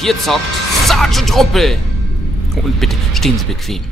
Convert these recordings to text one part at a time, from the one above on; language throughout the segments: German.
Hier zockt Sergeant Rumpel. Und bitte stehen Sie bequem.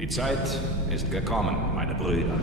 Die Zeit ist gekommen, meine Brüder.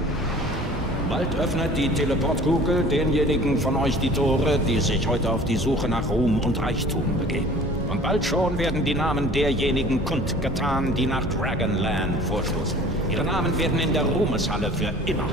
Bald öffnet die Teleportkugel denjenigen von euch die Tore, die sich heute auf die Suche nach Ruhm und Reichtum begeben. Und bald schon werden die Namen derjenigen kundgetan, die nach Dragonland vorstoßen. Ihre Namen werden in der Ruhmeshalle für immer,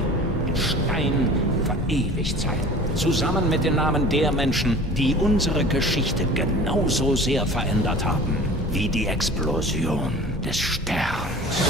in Stein verewigt sein. Zusammen mit den Namen der Menschen, die unsere Geschichte genauso sehr verändert haben, wie die Explosion des Sterns.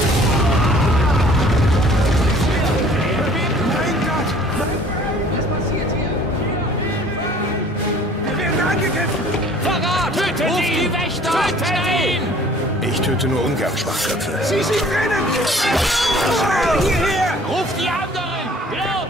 Ihn! Ich töte nur ungern Schwachköpfe. Sie sind drinnen! Schnell hierher! Ruf die anderen! Los!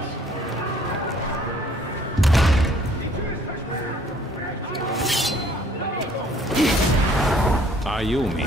Ayumi,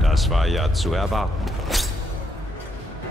das war ja zu erwarten.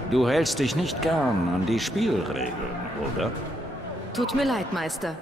Du hältst dich nicht gern an die Spielregeln, oder? Tut mir leid, Meister.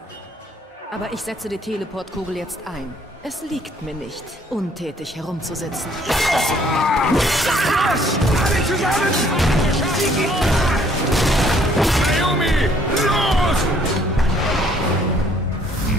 Aber ich setze die Teleportkugel jetzt ein. Es liegt mir nicht, untätig herumzusitzen. Alle zusammen!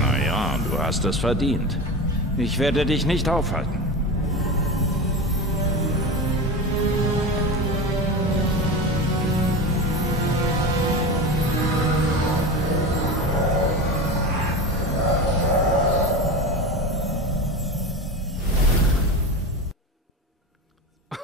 Naja, du hast es verdient. Ich werde dich nicht aufhalten.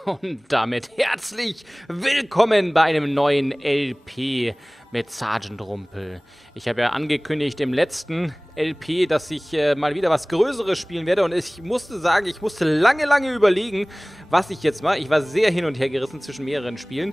Und damit herzlich willkommen bei einem neuen LP mit Sergeant Rumpel. Ich habe ja angekündigt im letzten LP, dass ich äh, mal wieder was Größeres spielen werde und ich musste sagen, ich musste lange, lange überlegen, was ich jetzt mache. Ich war sehr hin und her gerissen zwischen mehreren Spielen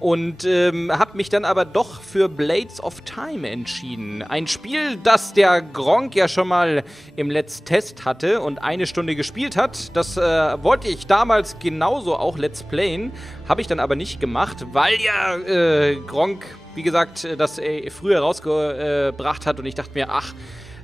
und ähm, habe mich dann aber doch für Blades of Time entschieden. Ein Spiel, das der Gronk ja schon mal im Let's Test hatte und eine Stunde gespielt hat. Das äh, wollte ich damals genauso auch Let's Playen, habe ich dann aber nicht gemacht, weil ja äh, Gronk, wie gesagt, das äh, früher rausgebracht hat und ich dachte mir, ach,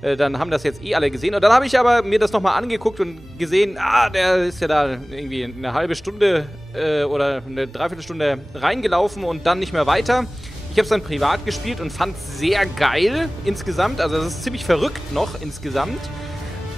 äh, dann haben das jetzt eh alle gesehen. Und dann habe ich aber mir das nochmal angeguckt und gesehen, ah, der ist ja da irgendwie eine halbe Stunde äh, oder eine Dreiviertelstunde reingelaufen und dann nicht mehr weiter. Ich habe es dann privat gespielt und fand es sehr geil insgesamt. Also es ist ziemlich verrückt noch insgesamt.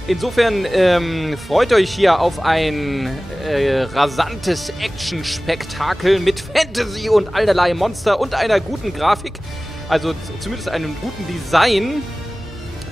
Insofern ähm, freut euch hier auf ein äh, rasantes Action-Spektakel mit Fantasy und allerlei Monster und einer guten Grafik. Also zumindest einem guten Design.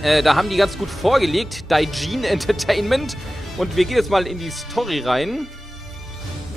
Äh, da haben die ganz gut vorgelegt. Daijin Entertainment. Und wir gehen jetzt mal in die Story rein.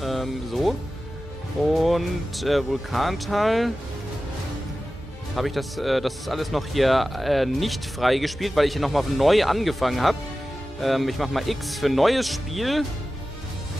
Ähm, so. Und äh, Vulkantal. Habe ich das, äh, das ist alles noch hier äh, nicht freigespielt, weil ich hier nochmal neu angefangen habe. Ähm, ich mache mal X für neues Spiel.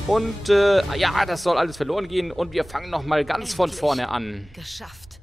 Und äh, ja, das soll alles verloren gehen. Und wir fangen nochmal ganz Endlich. von vorne an. Geschafft.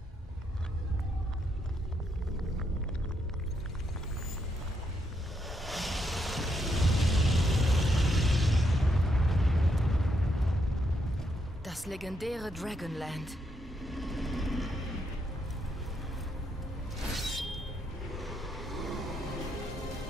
Das legendäre Dragonland.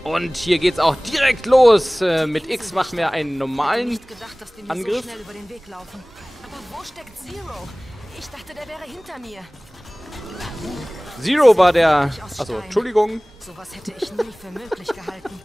Und hier geht's auch direkt los. Äh, mit X machen wir einen normalen Angriff. Zero? Ich dachte, der wäre hinter mir. Zero war der... Achso, Stein. Entschuldigung. Sowas hätte ich nie für möglich gehalten.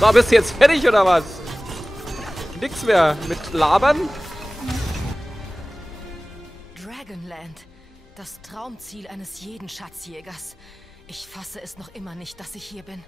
So, bist du jetzt fertig oder was? Nix mehr mit Labern. Dragonland. Das Traumziel eines jeden Schatzjägers. Ich fasse es noch immer nicht, dass ich hier bin.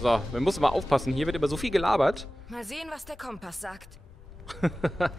So, wir müssen mal aufpassen. Hier wird immer so viel gelabert. Mal sehen, was der Kompass sagt.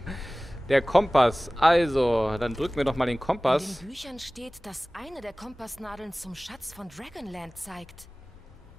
Der Kompass. Also, dann drücken wir doch mal den In Kompass. den Büchern steht, dass eine der Kompassnadeln zum Schatz von Dragonland zeigt.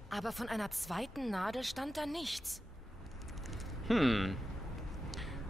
Aber von einer zweiten Nadel stand da nichts.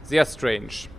Sehr strange.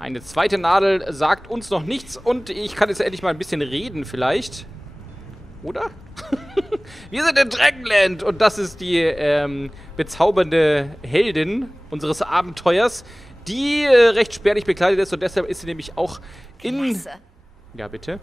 Eine zweite Nadel sagt uns noch nichts und ich kann jetzt endlich mal ein bisschen reden vielleicht. Oder? Wir sind in Dragonland und das ist die ähm, bezaubernde Heldin unseres Abenteuers, die äh, recht spärlich bekleidet ist und deshalb ist sie nämlich auch in... Klasse. Ja, bitte.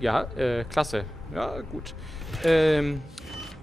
Ja, äh, klasse. Ja, gut. Ähm,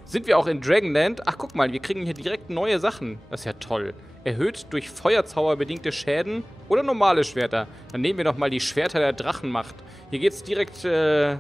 sind wir auch in Dragonland? Ach, guck mal, wir kriegen hier direkt neue Sachen. Das ist ja toll. Erhöht durch Feuerzauber bedingte Schäden oder normale Schwerter. Dann nehmen wir noch mal die Schwerter der Drachenmacht. Hier geht's direkt, äh,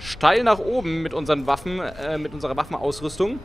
steil nach oben mit unseren Waffen, äh, mit unserer Waffenausrüstung.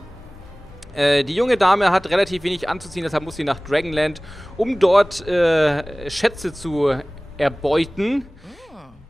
Äh, die junge Dame hat relativ wenig anzuziehen, deshalb muss sie nach Dragonland, um dort äh, Schätze zu erbeuten,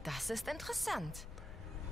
Das ist interessant.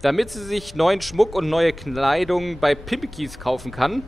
damit sie sich neuen Schmuck und neue Kleidung bei Pimpkis kaufen kann.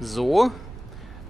So.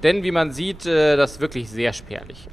Denn wie man sieht, äh, das ist wirklich sehr spärlich.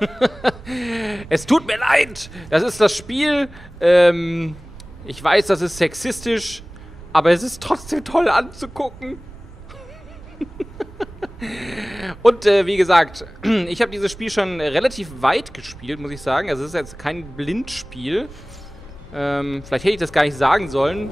es tut mir leid. Das ist das Spiel. Ähm, ich weiß, das ist sexistisch, aber es ist trotzdem toll anzugucken. Und äh, wie gesagt, ich habe dieses Spiel schon relativ weit gespielt, muss ich sagen. Also es ist jetzt kein Blindspiel. Ähm, vielleicht hätte ich das gar nicht sagen sollen,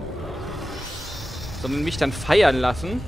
sondern mich dann feiern lassen.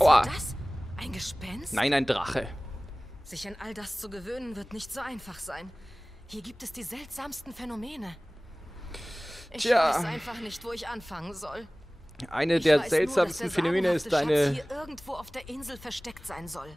Was Aua. das? Ein Gespenst? Nein, ein Drache. Sich an all das zu gewöhnen, wird nicht so einfach sein. Hier gibt es die seltsamsten Phänomene. Ich Tja. weiß einfach nicht, wo ich anfangen soll. Eine Ich der seltsamsten nur, der Phänomene ist sagenhafte Schatz eine... hier irgendwo auf der Insel versteckt sein soll.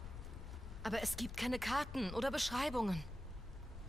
Aber es gibt keine Karten oder Beschreibungen.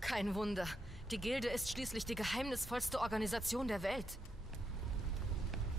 Kein Wunder. Die Gilde ist schließlich die geheimnisvollste Organisation der Welt.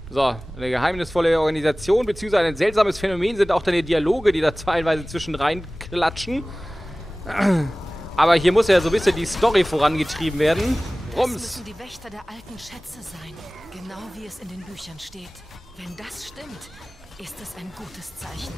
So, eine geheimnisvolle Organisation, beziehungsweise ein seltsames Phänomen sind auch deine Dialoge, die da teilweise zwischen rein klatschen. Aber hier muss ja so ein bisschen die Story vorangetrieben werden. Das Rums. müssen die Wächter der alten Schätze sein. Genau wie es in den Büchern steht. Wenn das stimmt, ist es ein gutes Zeichen.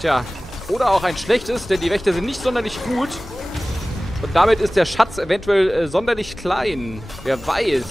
Tja, oder auch ein schlechtes, denn die Wächter sind nicht sonderlich gut. Und damit ist der Schatz eventuell äh, sonderlich klein. Wer weiß.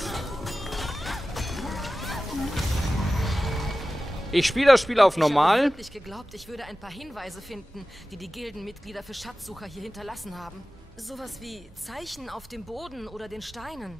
Ich spiele das Spiel auf Ich habe normal. wirklich geglaubt, ich würde ein paar Hinweise finden, die die Gildenmitglieder für Schatzsucher hier hinterlassen haben. Sowas wie Zeichen auf dem Boden oder den Steinen.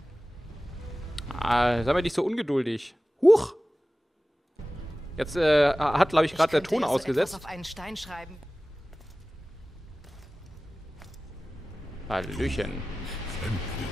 Ah, sei mal nicht so ungeduldig. Huch! Jetzt äh, hat, glaube ich, gerade der Ton ausgesetzt. auf einen Stein schreiben. Hallöchen. Fremdling.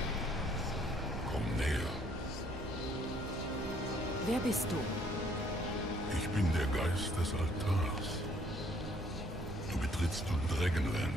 Komm näher. Wer bist du? Ich bin der Geist des Altars. Du betrittst Dragonland.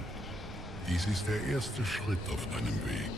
Dies ist der erste Schritt auf deinem Weg.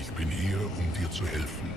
Ich bin hier, um dir zu helfen.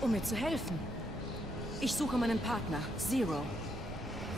Um mir zu helfen. Ich suche meinen Partner, Zero.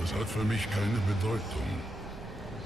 Das hat für mich keine Bedeutung.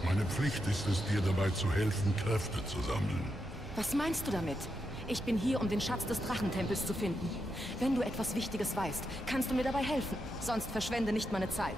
Meine Pflicht ist es, dir dabei zu helfen, Kräfte zu sammeln. Was meinst du damit? Ich bin hier, um den Schatz des Drachentempels zu finden. Wenn du etwas Wichtiges weißt, kannst du mir dabei helfen. Sonst verschwende nicht meine Zeit.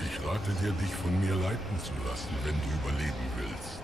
Ich rate dir, dich von mir leiten zu lassen, wenn du überleben willst.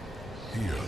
Hier,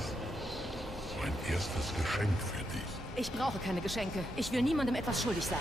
mein erstes Geschenk für dich. Ich brauche keine Geschenke. Ich will niemandem etwas schuldig sein.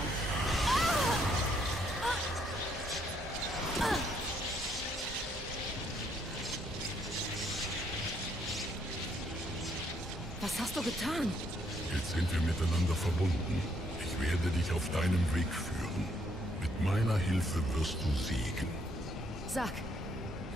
Was hast du getan? Sind wir miteinander verbunden. Ich werde dich auf deinem Weg führen. Mit meiner Hilfe wirst du siegen. Sag,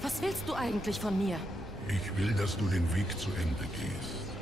was willst du eigentlich von mir? Ich will, dass du den Weg zu Ende gehst.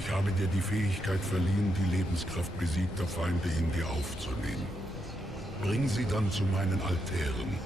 Ich habe dir die Fähigkeit verliehen, die Lebenskraft besiegter Feinde in dir aufzunehmen. Bring sie dann zu meinen Altären.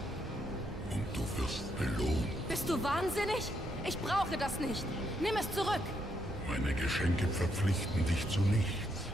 Und du wirst belohnt. Bist du wahnsinnig? Ich brauche das nicht. Nimm es zurück. Meine Geschenke verpflichten dich zu nichts.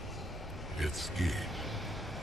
Jetzt geh.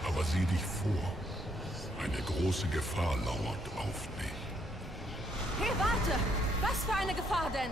Aber sieh dich vor. Eine große Gefahr lauert auf dich. Hey, warte! Was für eine Gefahr denn?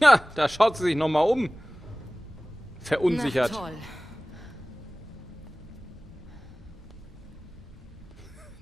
Ja, da schaut sie sich nochmal um. Verunsichert. Na, toll.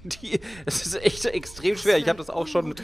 Die, es ist echt extrem schwer. Was Ich habe das auch schon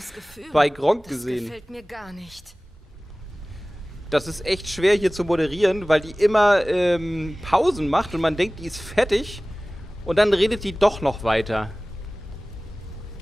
bei Gronk Das gesehen. gefällt mir gar nicht. Das ist echt schwer hier zu moderieren, weil die immer ähm, Pausen macht und man denkt, die ist fertig. Und dann redet die doch noch weiter.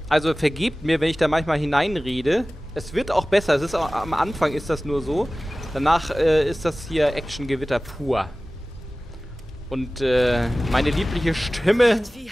Also vergebt mir, wenn ich da manchmal hineinrede. Es wird auch besser. Es ist auch, am Anfang ist das nur so. Danach äh, ist das hier Actiongewitter pur. Und äh, meine liebliche Stimme. Wie.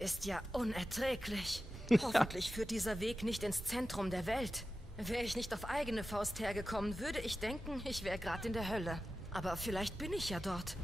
Ist ja unerträglich. Hoffentlich führt dieser Weg nicht ins Zentrum der Welt. Wäre ich nicht auf eigene Faust hergekommen, würde ich denken, ich wäre gerade in der Hölle. Aber vielleicht bin ich ja dort.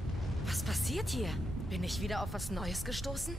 Was passiert hier? Bin ich wieder auf was Neues gestoßen?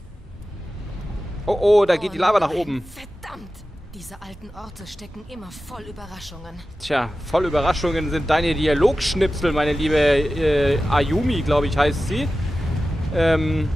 Oh, oh, da geht Oh die Lava nach oben. Verdammt! Diese alten Orte stecken immer voll Überraschungen. Tja, voll Überraschungen sind deine Dialogschnipsel, meine liebe äh, Ayumi, glaube ich, heißt sie. Ähm,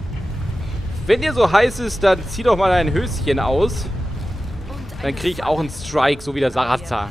wenn dir so heiß ist, dann zieh doch mal dein Höschen aus. Dann eine kriege ich auch einen Strike, so wie der erwartet.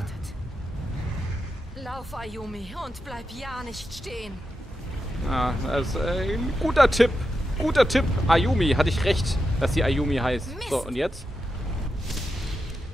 Lauf, Ayumi, und bleib ja nicht stehen. Ah, das ist äh, ein guter Tipp. Guter Tipp. Ayumi, hatte ich recht, dass sie Ayumi heißt. So, Mist. und jetzt?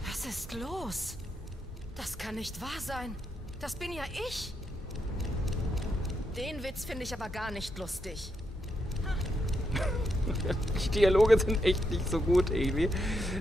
Was ist los? Das kann nicht wahr sein. Das bin ja ich. Den Witz finde ich aber gar nicht lustig. Die Dialoge sind echt nicht so gut irgendwie.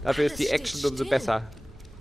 Dafür ist die Action umso besser.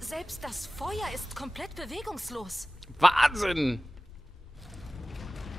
Selbst das Feuer ist komplett bewegungslos. Wahnsinn!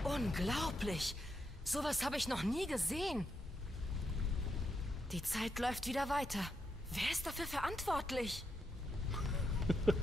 Unglaublich. Sowas habe ich noch nie gesehen. Die Zeit läuft wieder weiter. Wer ist dafür verantwortlich?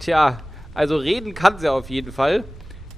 Tja, also reden kann sie auf jeden Fall.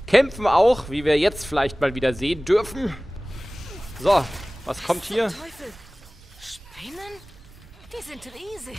Kämpfen auch, wie wir jetzt vielleicht mal wieder sehen dürfen. So, was kommt hier? Teufel. Spinnen? Die sind riesig.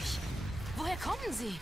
Woher kommen sie?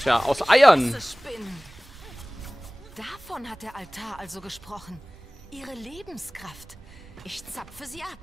Tja, aus Eiern. Davon hat der Altar also gesprochen. Ihre Lebenskraft. Ich zapfe sie ab.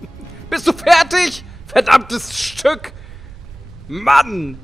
Bist du fertig? Verdammtes Stück! Mann!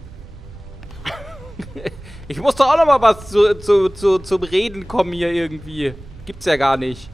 Ich muss doch auch noch mal was zu, zu, zu, zum Reden kommen hier irgendwie. Gibt's ja gar nicht.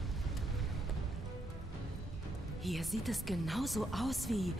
Hier sieht es genauso aus wie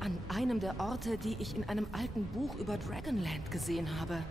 an einem der Orte, die ich in einem alten Buch über Dragonland gesehen habe.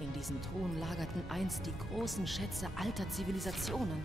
In diesen Truhen lagerten einst die großen Schätze alter Zivilisationen.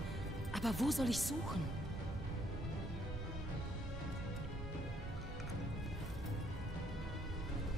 Aber wo soll ich suchen?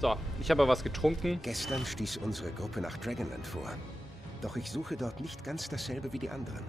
So, ich habe was getrunken. Gestern stieß unsere Gruppe nach Dragonland vor. Doch ich suche dort nicht ganz dasselbe wie die anderen.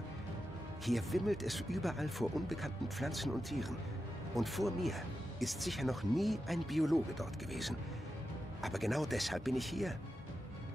Hier wimmelt es überall vor unbekannten Pflanzen und Tieren. Und vor mir ist sicher noch nie ein Biologe dort gewesen. Aber genau deshalb bin ich hier.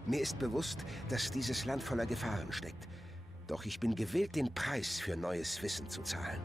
Mir ist bewusst, dass dieses Land voller Gefahren steckt. Doch ich bin gewillt, den Preis für neues Wissen zu zahlen.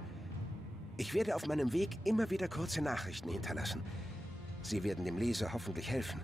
Ich werde auf meinem Weg immer wieder kurze Nachrichten hinterlassen. Sie werden dem Leser hoffentlich helfen.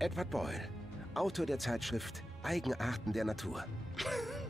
Edward Boyle, Autor der Zeitschrift Eigenarten der Natur.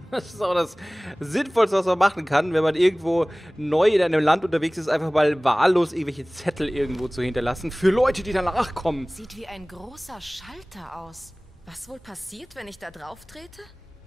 Das ist auch das Sinnvollste, was man machen kann, wenn man irgendwo neu in einem Land unterwegs ist, einfach mal wahllos irgendwelche Zettel irgendwo zu hinterlassen. Für Leute, die danach kommen. Sieht wie ein großer Schalter aus. Was wohl passiert, wenn ich da drauf trete?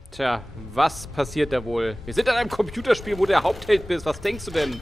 Tja, was passiert da wohl? Wir sind in einem Computerspiel, wo der Hauptheld bist. Was denkst du denn?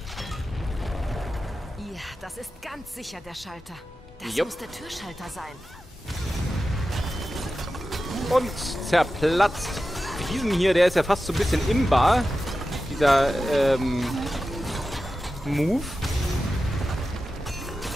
Ja, das ist ganz sicher der Schalter. Das Jupp. muss der Türschalter sein. Und zerplatzt. Diesen hier, der ist ja fast so ein bisschen imbar. Dieser, ähm, Move.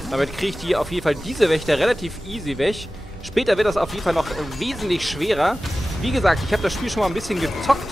Damit kriege ich die auf jeden Fall diese Wächter relativ easy weg. Später wird das auf jeden Fall noch wesentlich schwerer. Wie gesagt, ich habe das Spiel schon mal ein bisschen gezockt.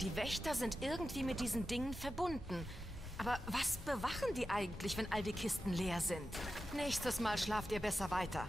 Die Wächter sind irgendwie mit diesen Dingen verbunden. Aber was bewachen die eigentlich, wenn all die Kisten leer sind? Nächstes Mal schlaft ihr besser weiter.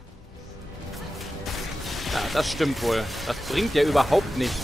Ja, das stimmt wohl. Das bringt ja überhaupt nichts.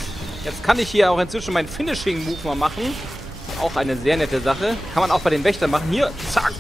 Jetzt kann ich hier auch inzwischen meinen Finishing-Move mal machen. Auch eine sehr nette Sache. Kann man auch bei den Wächtern machen. Hier, zack.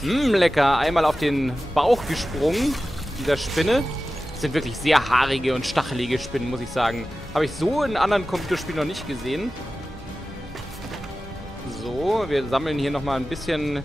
Mmm, lecker. Einmal auf den Bauch gesprungen. Dieser Spinne. Das sind wirklich sehr haarige und stachelige Spinnen, muss ich sagen. Habe ich so in anderen Computerspielen noch nicht gesehen. So, wir sammeln hier nochmal ein bisschen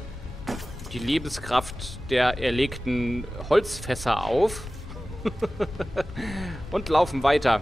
die Lebenskraft der erlegten Holzfässer auf. Und laufen weiter.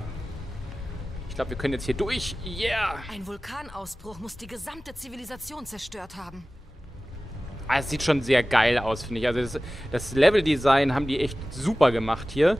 Ich glaube, wir können jetzt hier durch. Yeah! Ein Vulkanausbruch muss die gesamte Zivilisation zerstört haben. Ah, es sieht schon sehr geil aus, finde ich. Also das, das Leveldesign haben die echt super gemacht hier.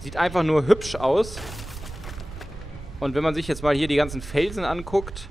Sieht einfach nur hübsch aus. Und wenn man sich jetzt mal hier die ganzen Felsen anguckt,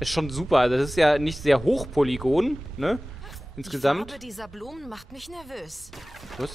ist schon super. Also das ist ja nicht sehr hochpolygon, ne? Die Insgesamt. Farbe dieser Blumen macht mich nervös. Was?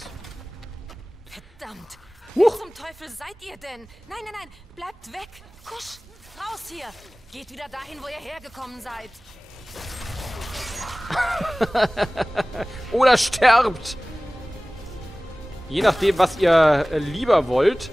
Verdammt. Wer zum Teufel seid ihr denn? Nein, nein, nein, bleibt weg. Kusch, raus hier. Geht wieder dahin, wo ihr hergekommen seid. Oder sterbt. Je nachdem, was ihr äh, lieber wollt.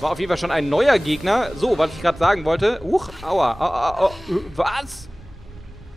War auf jeden Fall schon ein neuer Gegner. So, was ich gerade sagen wollte. Huch, aua. aua, aua was?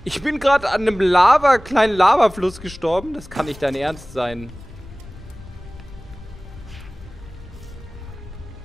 Ich bin gerade an einem Lava, kleinen Lavafluss gestorben. Das kann nicht dein Ernst sein.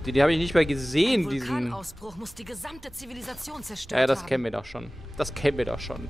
Die, die habe ich nicht mehr gesehen, Ein diesen... Muss die gesamte Zivilisation zerstört Ja, das kennen wir doch schon. Das kennen wir doch schon.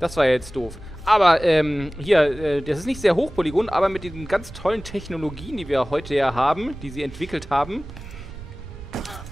Das war jetzt doof. Aber, ähm, hier, äh, das ist nicht sehr hochpolygon, aber mit diesen ganz tollen Technologien, die wir heute ja haben, die sie entwickelt haben,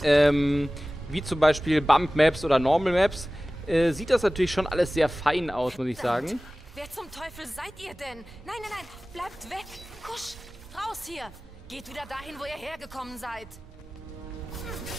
ähm, wie zum Beispiel Bump Maps oder Normal Maps, äh, sieht das natürlich schon alles sehr fein aus, muss ich sagen. Wer zum Teufel seid ihr denn? Nein, nein, nein, bleibt weg. Kusch, raus hier. Geht wieder dahin, wo ihr hergekommen seid.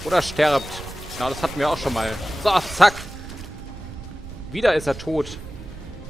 Oder sterbt. Ja, das hatten wir auch schon mal. So, zack. Wieder ist er tot.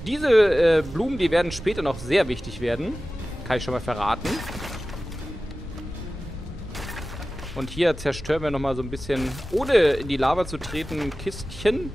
Diese äh, Blumen, die werden später noch sehr wichtig werden. Kann ich schon mal verraten. Und hier zerstören wir nochmal so ein bisschen, ohne in die Lava zu treten, Kistchen.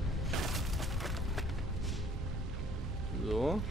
So.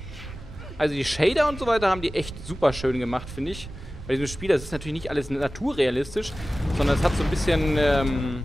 Also die Shader und so weiter haben die echt super schön gemacht, finde ich. Bei diesem Spiel, das ist natürlich nicht alles naturrealistisch, sondern es hat so ein bisschen, ähm,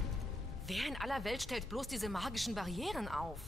Wer in aller Welt stellt bloß diese magischen Barrieren auf?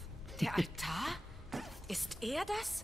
Der Altar? Ist er das?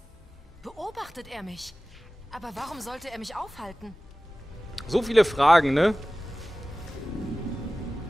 Beobachtet er mich? Aber warum sollte er mich aufhalten? so viele Fragen, ne?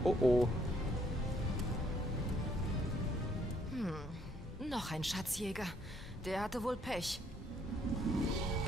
Oh oh. Noch ein Schatzjäger. Der hatte wohl Pech.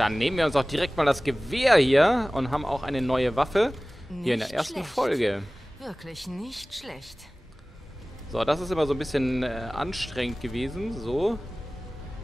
Dann nehmen wir uns auch direkt mal das Gewehr hier und haben auch eine neue Waffe. Hier in der Nicht ersten schlecht. Folge. Wirklich nicht schlecht. So, das ist immer so ein bisschen äh, anstrengend gewesen. So.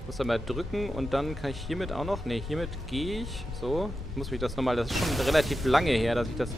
Muss dann mal drücken und dann kann ich hiermit auch noch. Ne, hiermit gehe ich. So. Ich muss mich das nochmal. Das ist schon relativ lange her, dass ich das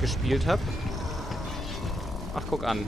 gespielt habe. Ach, guck an.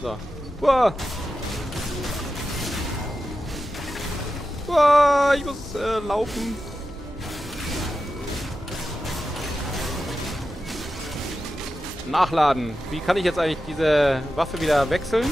So. Uah. Uah, ich muss äh, laufen. Nachladen. Wie kann ich jetzt eigentlich diese Waffe wieder wechseln?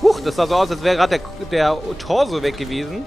Huch, das sah so aus, als wäre gerade der, der Torso weg gewesen.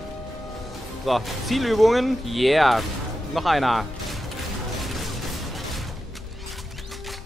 So, Zielübungen. Yeah. Noch einer.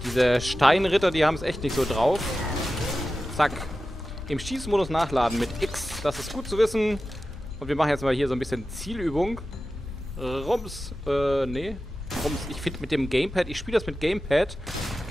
Diese Steinritter, die haben es echt nicht so drauf. Zack. Im Schießmodus nachladen mit X. Das ist gut zu wissen. Und wir machen jetzt mal hier so ein bisschen Zielübung. Rums. Äh, nee. Ich finde mit dem Gamepad, ich spiele das mit Gamepad.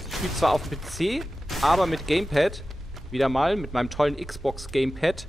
Ich spiele zwar auf dem PC, aber mit Gamepad. Wieder mal, mit meinem tollen Xbox Gamepad.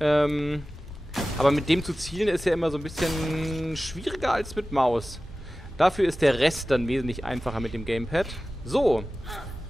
Ähm, aber mit dem zu zielen ist ja immer so ein bisschen schwieriger als mit Maus. Dafür ist der Rest dann wesentlich einfacher mit dem Gamepad. So,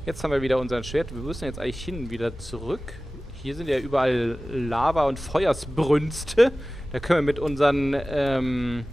jetzt haben wir wieder unseren Schwert. Wir müssen jetzt eigentlich hin wieder zurück. Hier sind ja überall Lava und Feuersbrünste. Da können wir mit unseren ähm,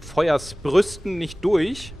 Feuersbrüsten nicht durch.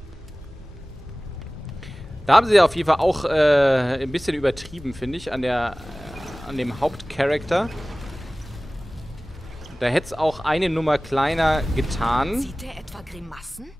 Da haben sie ja auf jeden Fall auch äh, ein bisschen übertrieben, finde ich, an der an dem Hauptcharakter. Da hätte es auch eine Nummer kleiner getan. Sieht der etwa Grimassen?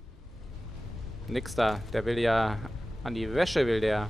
Nix da. Der will ja an die Wäsche, will der.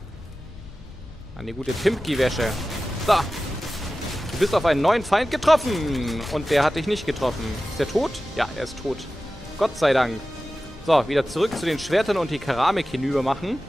An die gute Pimpki-Wäsche. So. Du bist auf einen neuen Feind getroffen. Und der hat dich nicht getroffen. Ist der tot? Ja, er ist tot. Gott sei Dank. So, wieder zurück zu den Schwertern und die Keramik hinüber machen.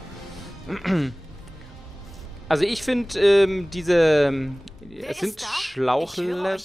Also ich finde ähm, diese... Wer es sind Schlauchlevel...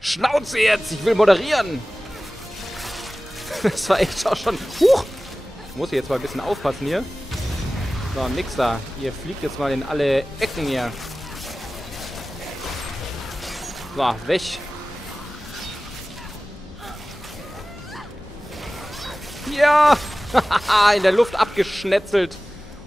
Schnauze jetzt! Ich will moderieren! Das war echt auch schon... Huch! Muss ich jetzt mal ein bisschen aufpassen hier. So, nix da. Ihr fliegt jetzt mal in alle Ecken hier. So, weg. Ja! in der Luft abgeschnetzelt.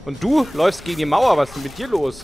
Und du läufst gegen die Mauer. Was ist denn mit dir los?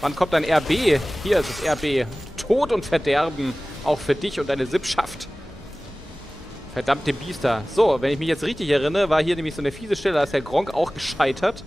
Wann kommt dein RB? Hier ist es RB. Tod und Verderben. Auch für dich und deine Sippschaft. Verdammte Biester. So, wenn ich mich jetzt richtig erinnere, war hier nämlich so eine fiese Stelle, da ist der Gronk auch gescheitert.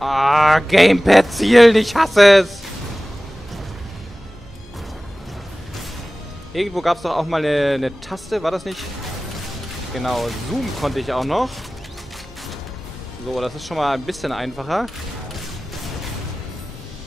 Ah, Gamepad zielen, ich hasse es. Irgendwo gab es doch auch mal eine, eine Taste, war das nicht? Genau, Zoom konnte ich auch noch. So, das ist schon mal ein bisschen einfacher.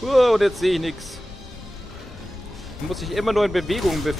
Oh, und jetzt sehe ich nichts. Muss ich immer nur in Bewegung bef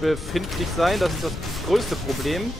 befindlich sein. Das ist das größte Problem.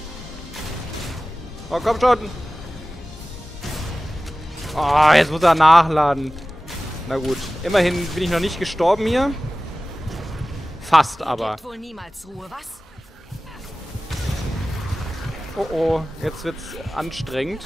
Oh, komm schon. Oh, jetzt muss er nachladen. Na gut. Immerhin bin ich noch nicht gestorben hier. Fast aber. Oh oh, jetzt wird's anstrengend.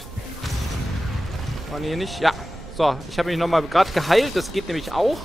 War hier nicht? Ja. So, ich habe mich nochmal gerade geheilt. Das geht nämlich auch.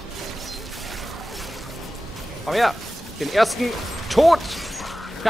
Komm her. Den ersten tot.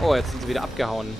oh, jetzt sind sie wieder abgehauen.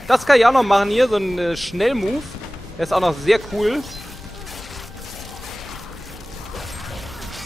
das kann ich auch noch machen hier. So ein äh, Schnellmove. Der ist auch noch sehr cool.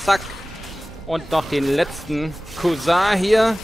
Zack. Und noch den letzten Cousin hier.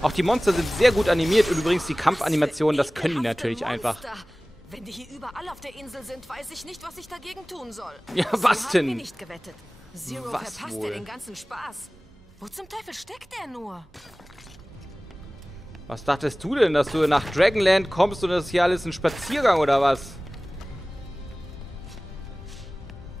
Auch die Monster sind sehr gut animiert. Und übrigens die Kampfanimationen, das können die natürlich einfach. Wenn die hier überall auf der Insel sind, weiß ich nicht, was ich dagegen tun soll. Ja, was denn? Mir nicht gewettet. Zero Was verpasst wohl? den ganzen Spaß. Wo zum Teufel steckt er nur? Was dachtest du denn, dass du nach Dragonland kommst und das hier alles ein Spaziergang oder was?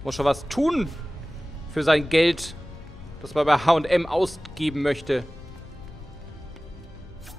Muss schon was tun für sein Geld, das man bei H&M ausgeben möchte.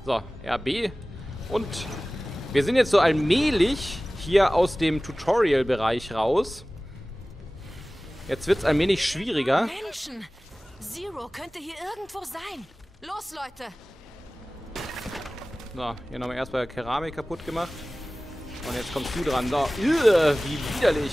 So, RB. Und wir sind jetzt so allmählich hier aus dem Tutorial-Bereich raus. Jetzt wird es allmählich schwieriger. Menschen! Zero könnte hier irgendwo sein. Los, Leute! So, hier nochmal erstmal Keramik kaputt gemacht. Und jetzt kommst du dran. So, Ugh, wie widerlich.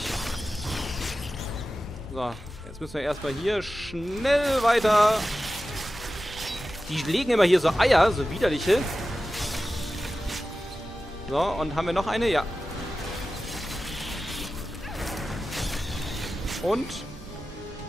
So, jetzt müssen wir erstmal hier schnell weiter. Die legen immer hier so Eier, so widerliche. So, und haben wir noch eine? Ja. Und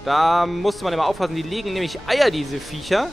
da musste man immer aufpassen, die legen nämlich Eier, diese Viecher.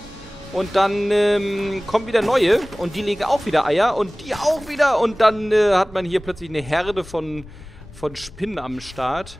Und dann ähm, kommen wieder neue und die legen auch wieder Eier und die auch wieder. Und dann äh, hat man hier plötzlich eine Herde von, von Spinnen am Start.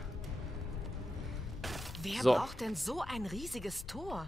Wer So. braucht denn so ein riesiges Tor?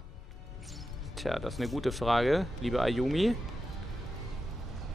Tja, das ist eine gute Frage, liebe Ayumi.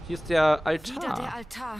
Hier ist der Wieder Altar. der Altar.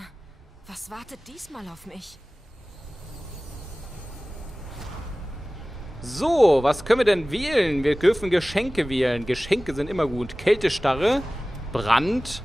Was wartet diesmal auf mich? So, was können wir denn wählen? Wir dürfen Geschenke wählen. Geschenke sind immer gut. Kältestarre, Brand.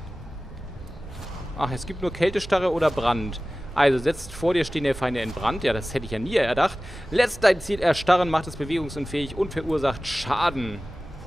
Ach, es gibt nur Kältestarre oder Brand. Also, setzt vor dir stehende Feinde in Brand. Ja, das hätte ich ja nie erdacht. Lässt dein Ziel erstarren, macht es bewegungsunfähig und verursacht Schaden.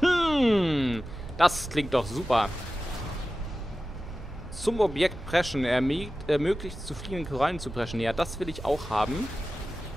Hm, das klingt doch super. Zum Objekt preschen. Ermöglicht, ermöglicht zu fliegenden Korallen zu preschen. Ja, das will ich auch haben.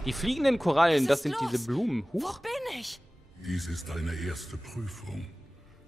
Die fliegenden Korallen, das sind los? diese Blumen. Wo Huch. bin ich? Dies ist deine erste Prüfung.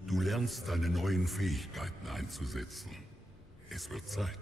Du lernst deine neuen Fähigkeiten einzusetzen. Es wird Zeit,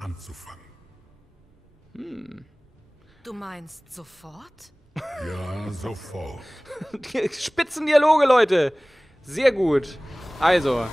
anzufangen. Du meinst sofort? Ja, sofort. Spitzendialoge, Leute. Sehr gut. Also,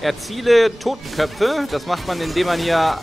erziele Totenköpfe. Das macht man, indem man hier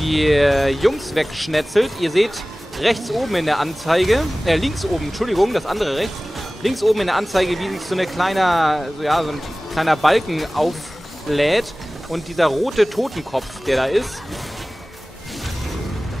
die äh, Jungs wegschnetzelt. Ihr seht rechts oben in der Anzeige, äh, links oben, Entschuldigung, das andere rechts. Links oben in der Anzeige, wie sich so eine kleiner, so ja, so ein kleiner Balken auflädt. Und dieser rote Totenkopf, der da ist,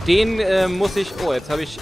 den äh, muss ich... Oh, jetzt habe ich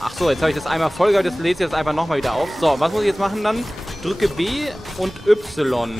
Ach so, jetzt habe ich das einmal voll gehabt, jetzt lese ich das einfach nochmal wieder auf. So, was muss ich jetzt machen dann? Drücke B und Y.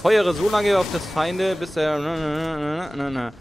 Feuere so lange auf das Feinde, bis er... na.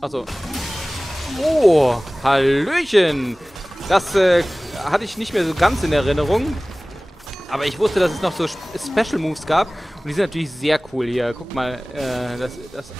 Achso. Oh, Hallöchen. Das äh, hatte ich nicht mehr so ganz in Erinnerung. Aber ich wusste, dass es noch so Sp- Special Moves gab. Und die sind natürlich sehr cool hier. Guck mal, äh, das, das,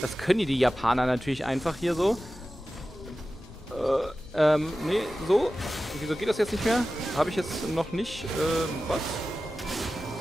das können die, Japaner natürlich einfach hier so. Ähm, nee, so. Wieso geht das jetzt nicht mehr? Habe ich jetzt noch nicht, ähm, was?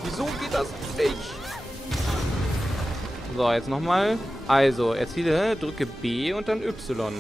Wieso geht das nicht? So, jetzt nochmal. Also, erziele, drücke B und dann Y.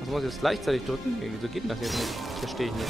Was muss ich jetzt gleichzeitig drücken? Nee, wieso geht das jetzt nicht? Verstehe ich nicht.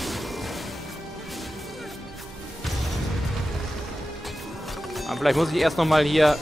Aber vielleicht muss ich erst nochmal hier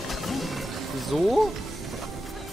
so.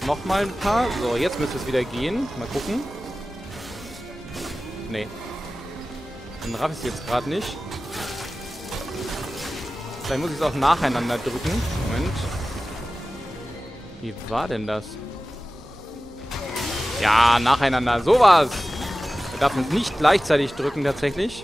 Nochmal ein paar. So, jetzt müsste es wieder gehen. Mal gucken. Nee. Dann raff ich es jetzt gerade nicht. Vielleicht muss ich es auch nacheinander drücken. Moment. Wie war denn das? Ja, nacheinander. Sowas. Er darf uns nicht gleichzeitig drücken, tatsächlich.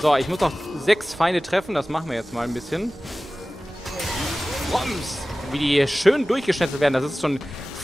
So, ich muss noch sechs Feinde treffen. Das machen wir jetzt mal ein bisschen. Roms! Wie die schön durchgeschnetzelt werden. Das ist so ein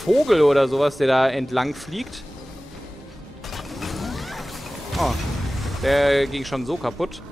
Vogel oder sowas, der da entlang fliegt. Oh, der ging schon so kaputt.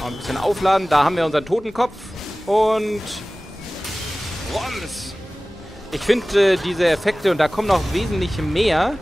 Mal ein bisschen aufladen. Da haben wir unseren Totenkopf. Und... Roms! Ich finde äh, diese Effekte, und da kommen noch wesentlich mehr,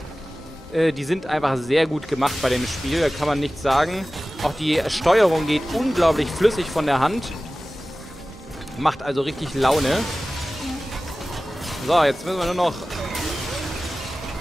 äh, die sind einfach sehr gut gemacht bei dem Spiel. Da kann man nichts sagen. Auch die Steuerung geht unglaublich flüssig von der Hand. Macht also richtig Laune. So, jetzt müssen wir nur noch...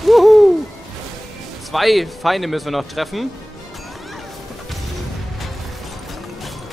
Wuhu! Zwei Feinde müssen wir noch treffen.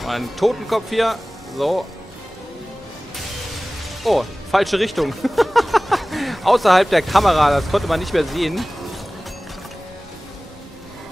Ein Totenkopf hier. So. Oh, falsche Richtung. Außerhalb der Kamera, das konnte man nicht mehr sehen.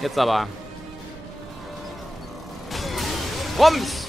Jetzt aber. Roms!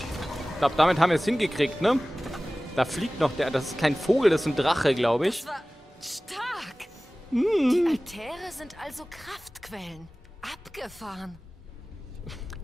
Ich glaube, damit haben wir es hingekriegt, ne? Da fliegt noch der... Das ist kein Vogel, das ist ein Drache, glaube ich. Das war stark. Die Altäre sind also Kraftquellen. Abgefahren.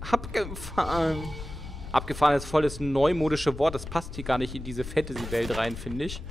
Abgefahren. Abgefahren ist voll das neumodische Wort. Das passt hier gar nicht in diese Fantasy-Welt rein, finde ich.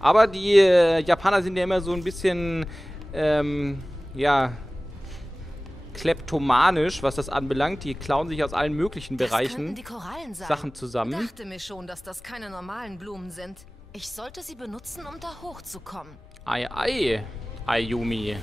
Aber die äh, Japaner sind ja immer so ein bisschen, ähm, ja, kleptomanisch, was das anbelangt. Die klauen sich aus allen möglichen Bereichen. Sachen zusammen. dachte mir schon, dass das keine normalen Blumen sind. Ich sollte sie benutzen, um da hochzukommen. Ei, ei, Ayumi.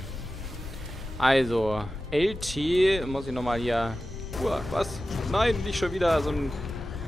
Also, LT, muss ich nochmal hier... Uah, was? Nein, nicht schon wieder so ein...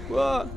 Uah.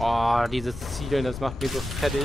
Oh, dieses Zielen, das macht mich so fertig.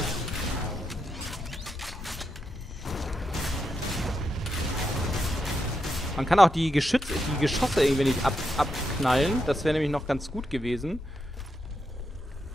Man kann auch die, Geschütz die Geschosse irgendwie nicht ab abknallen. Das wäre nämlich noch ganz gut gewesen.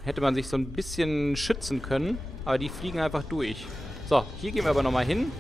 Hätte man sich so ein bisschen schützen können. Aber die fliegen einfach durch. So, hier gehen wir aber nochmal hin.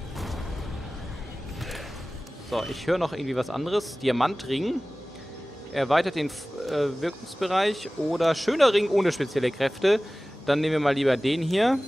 So, ich höre noch irgendwie was anderes. Diamantring. Erweitert den äh, Wirkungsbereich. Oder schöner Ring ohne spezielle Kräfte. Dann nehmen wir mal lieber den hier.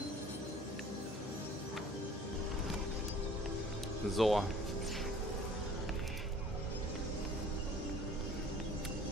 So.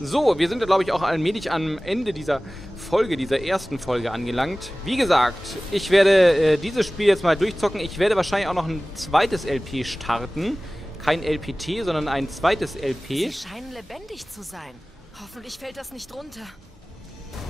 So, wir sind, glaube ich, auch allmählich am Ende dieser Folge, dieser ersten Folge angelangt. Wie gesagt, ich werde äh, dieses Spiel jetzt mal durchzocken. Ich werde wahrscheinlich auch noch ein zweites LP starten. Kein LPT, sondern ein zweites Sie LP. scheinen lebendig zu sein. Hoffentlich fällt das nicht runter.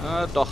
Äh, doch.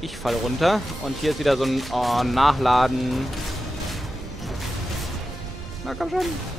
Ich fall runter. Und hier ist wieder so ein oh, Nachladen. Na, komm schon.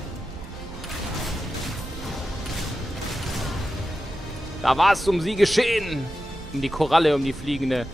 Da war es um sie geschehen. Um die Koralle, um die fliegende.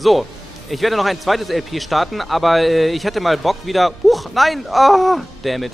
So, ich werde noch ein zweites LP starten, aber äh, ich hatte mal Bock wieder... Huch, nein! Ah, damn it.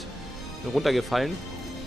Bin runtergefallen.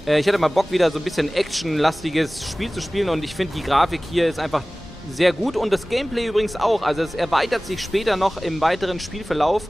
Äh, ich hatte mal Bock wieder so ein bisschen actionlastiges Spiel zu spielen und ich finde die Grafik hier ist einfach sehr gut und das Gameplay übrigens auch. Also es erweitert sich später noch im weiteren Spielverlauf.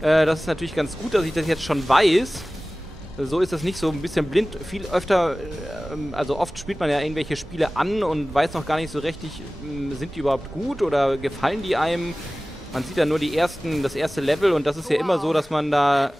Äh, das ist natürlich ganz gut, dass ich das jetzt schon weiß. So ist das nicht so ein bisschen blind. Viel öfter, ähm, also oft spielt man ja irgendwelche Spiele an und weiß noch gar nicht so richtig, ähm, sind die überhaupt gut oder gefallen die einem. Man sieht ja nur die ersten, das erste Level und das ist ja immer so, dass man da...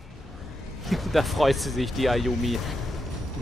da freut sie sich, die Ayumi.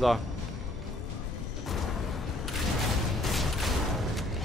So.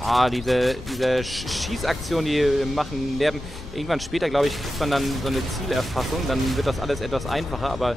Ah, diese, diese Sch- Schießaktion, die machen Nerven. Irgendwann später, glaube ich, kriegt man dann so eine Zielerfassung. Dann wird das alles etwas einfacher. Aber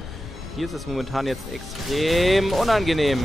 hier ist es momentan jetzt extrem unangenehm.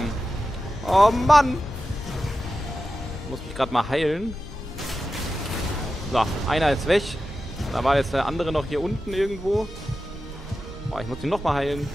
Oh Mann! Ich muss mich gerade mal heilen. So, einer ist weg. Da war jetzt der andere noch hier unten irgendwo. Oh, ich muss ihn nochmal heilen.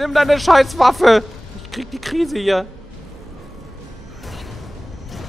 Nimm deine Scheißwaffe. Ich krieg die Krise hier.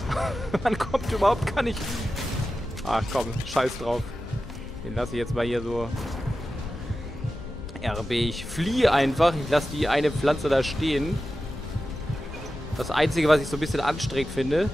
Man kommt überhaupt gar nicht. Ach komm, scheiß drauf. Den lasse ich jetzt mal hier so. RB, ich fliehe einfach. Ich lasse die eine Pflanze da stehen. Das Einzige, was ich so ein bisschen anstrengend finde.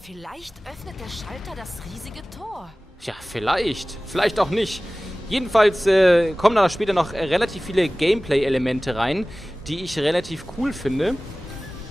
Vielleicht öffnet der Schalter das riesige Tor. Ja, vielleicht. Vielleicht auch nicht. Jedenfalls äh, kommen da später noch äh, relativ viele Gameplay-Elemente rein, die ich relativ cool finde.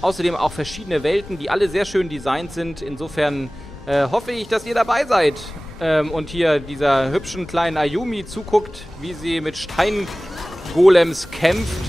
Außerdem auch verschiedene Welten, die alle sehr schön designt sind. Insofern äh, hoffe ich, dass ihr dabei seid ähm, und hier dieser hübschen kleinen Ayumi zuguckt, wie sie mit Steingolems kämpft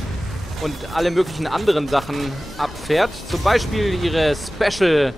und alle möglichen anderen Sachen abfährt. Zum Beispiel ihre Special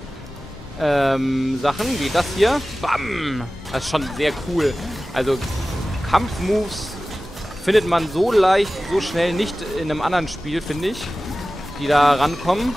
ähm, Sachen, wie das hier. Bam! Das ist schon sehr cool. Also Kampfmoves findet man so leicht, so schnell nicht in einem anderen Spiel, finde ich, die da rankommen.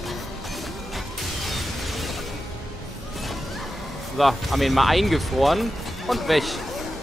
So, haben ihn mal eingefroren und weg.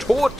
Tot.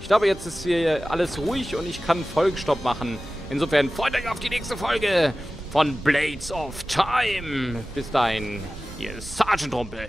Ich glaube, jetzt ist hier alles ruhig und ich kann Folgenstopp machen. Insofern freut euch auf die nächste Folge von Blades of Time. Bis dahin, ist Sergeant Rumpel.